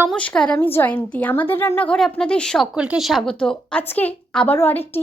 নমস্কার, আমি জয়ন্তী। আমাদের রান্নাঘরে আপনাদের সকলকে স্বাগত। আজকে আবারও আরেকটি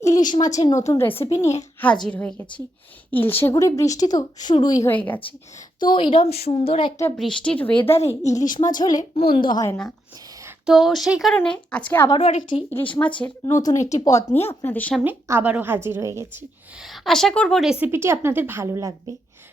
ইলিশ মাছের নতুন রেসিপি নিয়ে হাজির হয়ে গেছি। ইলশেগুড়ি বৃষ্টি তো শুরুই হয়ে গেছে। তো এরম সুন্দর একটা বৃষ্টির ওয়েদারে ইলিশ মাছ হলে মন্দ হয় না। তো সেই কারণে আজকে আবারও আরেকটি ইলিশ মাছের নতুন একটি পদ নিয়ে আপনাদের সামনে আবারও হাজির হয়ে গেছি। আশা করব রেসিপিটি আপনাদের ভালো লাগবে।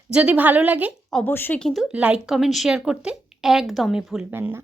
যদি ভালো লাগে, অবশ্যই কিন্তু লাইক, কমেন্ট শেয়ার করতে একদমই ভুলবেন না।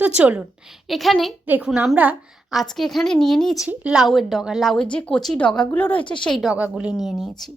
তো চলুন, এখানে দেখুন আমরা আজকে এখানে নিয়ে নিয়েছি লাউয়ের ডগা। লাউয়ের যে কচি ডগাগুলো রয়েছে সেই ডগাগুলি নিয়ে নিয়েছি।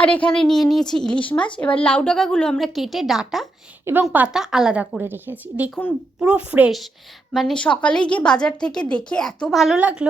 আর এখানে নিয়ে নিয়েছি ইলিশ মাছ। এবার লাউ ডগাগুলো আমরা কেটে ডাটা এবং পাতা আলাদা করে রেখেছি। দেখুন পুরো ফ্রেশ মানে সকালেই গিয়ে বাজার থেকে দেখে এত ভালো লাগল,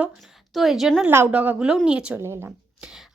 তো এর জন্য লাউ ডগাগুলোও নিয়ে চলে এলাম।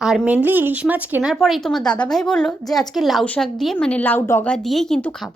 আর মেনলি ইলিশ মাছ কেনার পরেই তোমার দাদাভাই বলল যে, আজকে লাউ শাক দিয়ে মানে লাউ ডগা দিয়েই কিন্তু খাব।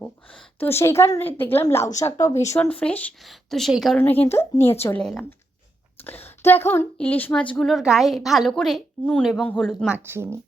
তো সেই কারণে দেখলাম লাউ শাকটাও ভীষণ ফ্রেশ তো সেই কারণে কিন্তু নিয়ে চলে এলাম। তো এখন ইলিশ মাছগুলোর গায়ে ভালো করে নুন এবং হলুদ মাখিয়ে নিই।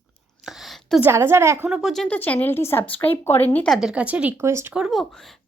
তো যারা যারা এখনও পর্যন্ত চ্যানেলটি সাবস্ক্রাইব করেননি, তাদের কাছে রিকোয়েস্ট করব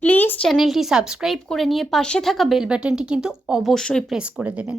প্লিজ চ্যানেলটি সাবস্ক্রাইব করে নিয়ে পাশে থাকা বেল বাটনটি কিন্তু অবশ্যই প্রেস করে দেবেন।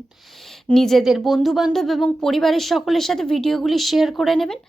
নিজেদের বন্ধুবান্ধব এবং পরিবারের সকলের সাথে ভিডিওগুলি শেয়ার করে নেবেন।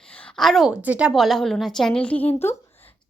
আরও যেটা বলা হলো না, চ্যানেলটি কিন্তু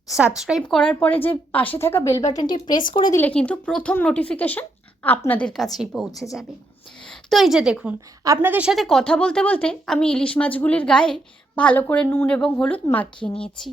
সাবস্ক্রাইব করার পরে যে পাশে থাকা বেল বাটনটি প্রেস করে দিলে কিন্তু প্রথম নোটিফিকেশান আপনাদের কাছেই পৌঁছে যাবে। তো এই যে দেখুন, আপনাদের সাথে কথা বলতে বলতে আমি ইলিশ মাছগুলির গায়ে ভালো করে নুন এবং হলুদ মাখিয়ে নিয়েছি।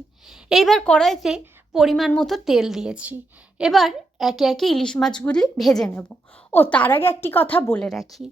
এইবার কড়াইতে পরিমাণ মতো তেল দিয়েছি। এবার একে একে ইলিশ মাছগুলি ভেজে নেব। ও, তার আগে একটি কথা বলে রাখি।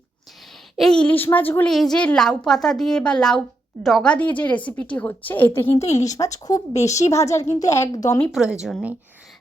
এই ইলিশ মাছগুলি, এই যে লাউ পাতা দিয়ে বা লাউ ডগা দিয়ে যে রেসিপিটি হচ্ছে, এতে কিন্তু ইলিশ মাছ খুব বেশি ভাজার কিন্তু একদমই প্রয়োজন নেই।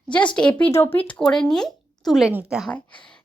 জাস্ট এপিডোপিট করে নিয়ে তুলে নিতে হয়।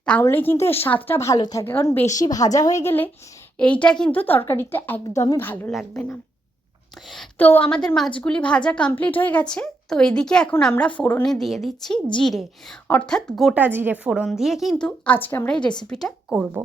তাহলে কিন্তু এর স্বাদটা ভালো থাকে। কারণ বেশি ভাজা হয়ে গেলে এইটা কিন্তু তরকারিটা একদমই ভালো লাগবে না। তো আমাদের মাছগুলি ভাজা কমপ্লিট হয়ে গেছে তো এদিকে এখন আমরা ফোড়নে দিয়ে দিচ্ছি জিরে, অর্থাৎ গোটা জিরে ফোড়ন দিয়ে কিন্তু আজকে আমরা এই রেসিপিটা করব।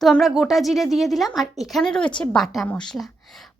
তো আমরা গোটা জিরে দিয়ে দিলাম আর এখানে রয়েছে বাটা মশলা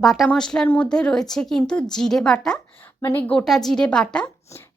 বাটা মশলার মধ্যে রয়েছে কিন্তু জিরে বাটা মানে গোটা জিরে বাটা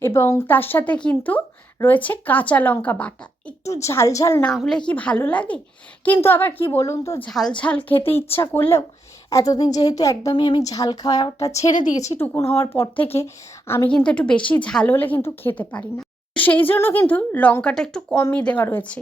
এবং তার সাথে কিন্তু রয়েছে কাঁচা লঙ্কা বাটা। একটু ঝাল ঝাল না হলে কি ভালো লাগে? কিন্তু আবার কি বলুন তো, ঝাল ঝাল খেতে ইচ্ছা করলেও এতদিন যেহেতু একদমই আমি ঝাল খাওয়াটা ছেড়ে দিয়েছি, টুকুন হওয়ার পর থেকে আমি কিন্তু একটু বেশি ঝাল হলে কিন্তু খেতে পারি না। সেই জন্য কিন্তু লঙ্কাটা একটু কমই দেওয়া রয়েছে।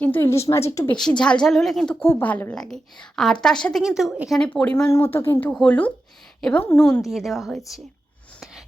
কিন্তু ইলিশ মাছ একটু বেশি ঝাল ঝাল হলে কিন্তু খুব ভালো লাগে। আর তার সাথে কিন্তু এখানে পরিমাণ মতো কিন্তু হলুদ এবং নুন দিয়ে দেওয়া হয়েছে।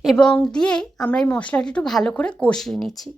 এবং দিয়ে আমরা এই মশলাটা একটু ভালো করে কষিয়ে নিচ্ছি।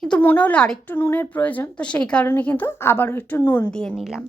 কিন্তু মনে হলো আরেকটু নুনের প্রয়োজন, তো সেই কারণে কিন্তু আবারও একটু নুন দিয়ে নিলাম।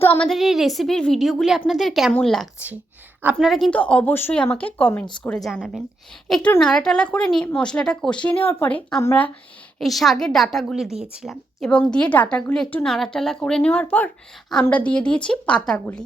তো আমাদের এই রেসিপির ভিডিওগুলি আপনাদের কেমন লাগছে? আপনারা কিন্তু অবশ্যই আমাকে কমেন্টস করে জানাবেন। একটু নাড়াটালা করে নিয়ে মশলাটা কষিয়ে নেওয়ার পরে আমরা এই শাকের ডাটাগুলি দিয়েছিলাম এবং দিয়ে ডাটাগুলি একটু নাড়াটালা করে নেওয়ার পর আমরা দিয়ে দিয়েছি পাতাগুলি।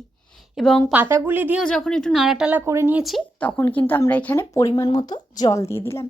এবং পাতাগুলি দিয়েও যখন একটু নাড়াটালা করে নিয়েছি, তখন কিন্তু আমরা এখানে পরিমাণ মতো জল দিয়ে দিলাম।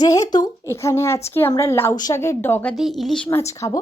যেহেতু এখানে আজকে আমরা লাউ শাকের ডগা দিয়ে ইলিশ মাছ খাব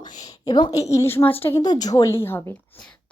এবং এই ইলিশ মাছটা কিন্তু ঝোলই হবে।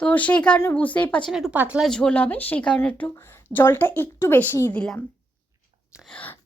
তো সেই কারণে বুঝতেই পারছেন একটু পাতলা ঝোল হবে, সেই কারণে একটু জলটা একটু বেশিই দিলাম।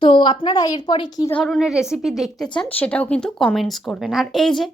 তো আপনারা এরপরে কী ধরনের রেসিপি দেখতে চান সেটাও কিন্তু কমেন্টস করবেন। আর এই যে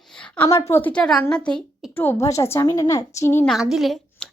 আমার প্রতিটা রান্নাতেই একটু অভ্যাস আছে, আমি না চিনি না দিলে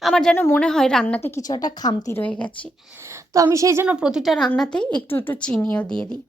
আমার যেন মনে হয় রান্নাতে কিছু একটা খামতি রয়ে গেছে। তো আমি সেই জন্য প্রতিটা রান্নাতেই একটু একটু চিনিও দিয়ে দিই।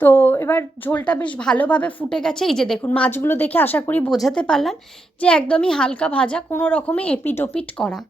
তো এবার ঝোলটা বেশ ভালোভাবে ফুটে গেছে। এই যে দেখুন, মাছগুলো দেখে আশা করি বোঝাতে পারলাম যে একদমই হালকা ভাজা, কোনো রকমে এপিট ওপিট করা।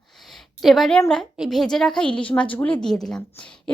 এবারে আমরা এই ভেজে রাখা ইলিশ মাছগুলি দিয়ে দিলাম।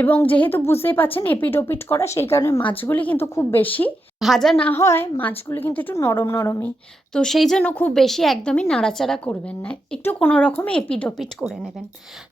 এবং যেহেতু বুঝতেই পাচ্ছেন এপিট ওপিট করা, সেই কারণে মাছগুলি কিন্তু খুব বেশি ভাজা না হয় মাছগুলি কিন্তু একটু নরম নরমই। তো সেই জন্য খুব বেশি একদমই নাড়াচাড়া করবেন না। একটু কোনো রকমে এপিট ওপিট করে নেবেন।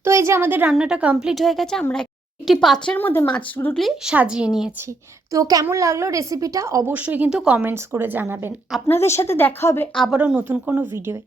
তো এই যে আমাদের রান্নাটা কমপ্লিট হয়ে গেছে, আমরা একটি পাত্রের মধ্যে মাছগুলি সাজিয়ে নিয়েছি। তো কেমন লাগল রেসিপিটা অবশ্যই কিন্তু কমেন্টস করে জানাবেন। আপনাদের সাথে দেখা হবে আবারও নতুন কোনো ভিডিওয়ে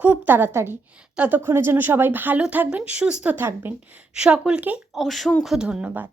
খুব তাড়াতাড়ি। ততক্ষণের জন্য সবাই ভালো থাকবেন, সুস্থ থাকবেন। সকলকে অসংখ্য ধন্যবাদ।